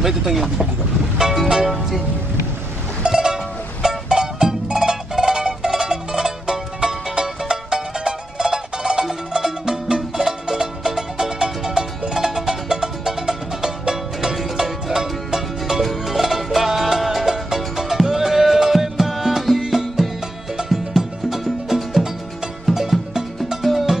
Pwede itong yung dito.